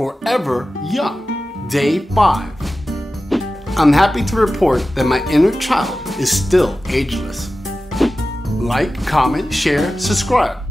forever young. Day 5. I'm happy to report that my inner child is still ageless. Like, comment, share, subscribe.